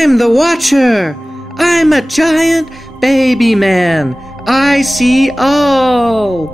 I'm the Watcher. I'm a giant baby man. I see all.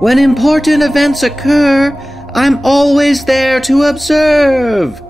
When important events occur, I'm always there to observe.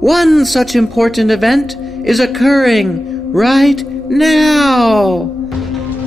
One such important event is occurring right now.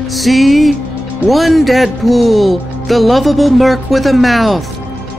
See? One Deadpool, the lovable merc with a mouth.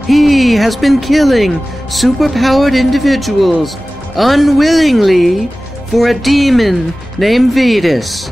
He has been killing superpowered individuals unwillingly for a demon named Vetis,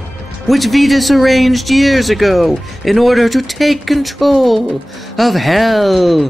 which Vetis arranged years ago in order to take control of hell.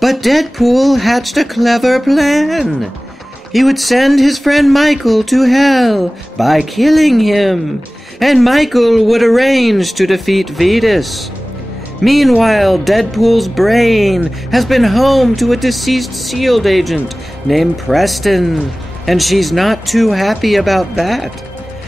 But Deadpool hatched a clever plan. He would send his friend Michael to hell by killing him, and Michael would arrange to defeat Vetis. Meanwhile, Deadpool's brain has been home to a deceased SHIELD agent named Preston, and she's not too happy about that.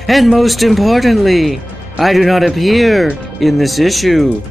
And most importantly, I do not appear in this issue.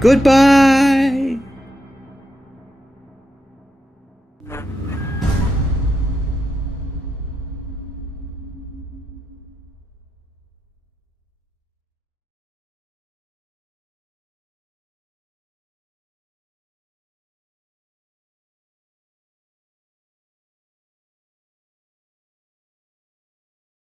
Goodbye!